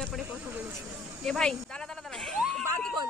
ব্যাপারে কথা বলেছিলাম এ ভাই দাঁড়া দাঁড়া দাঁড়া। বাকি বল?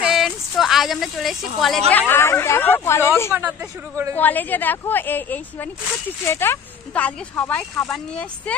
ফ্রেন্ডস তো আজ আমরা চলে এসেছি কলেজে। আর দেখো কলেজে বানাতে শুরু করে কলেজে দেখো এই এই শিবানী কি করছিস এটা? তো আজকে সবাই খাবার নিয়ে এসছে।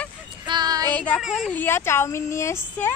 এই দেখো লিয়া চাউমিন নিয়ে এসছে।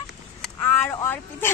আর অর্পিতা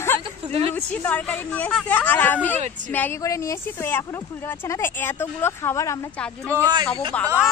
লুচি তরকারি নিয়ে এসছে। আর আমি ম্যাগি করে নিয়ে এসেছি তো এখনও খুলতে পারছে না। তো এতগুলো খাবার আমরা চারজনে খাব বাবা।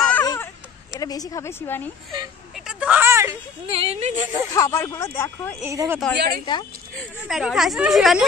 এটা বেশি খাবে শিবানী। এটা ধর। নে নে। খাবারগুলো দেখো এই দেখো তরকারিটা। শিবানী?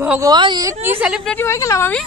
ভগবান কি সেলিব্রিটি হয়ে গেলাম আমি?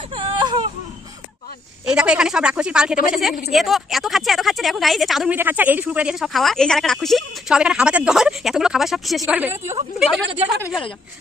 এই দেখো এখানে সব রাক্ষসীর পাল খেতে বসেছে। এ তো এত খাচ্ছে এত খাচ্ছে। দেখো গাই যে চাদর মুড়ি দিয়ে খাচ্ছে এই যে শুরু করে দিয়েছে সব খাওয়া। এই যে একটা রাক্ষসী সব এখানে হাবাতের দল। এতগুলো খাবার সব শেষ করবে।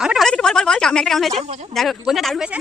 আমার ভালো বল বল বল। একটা কেমন হয়েছে? দেখো বন্ধুরা দারুণ হয়েছে।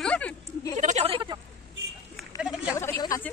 খাচ্ছে।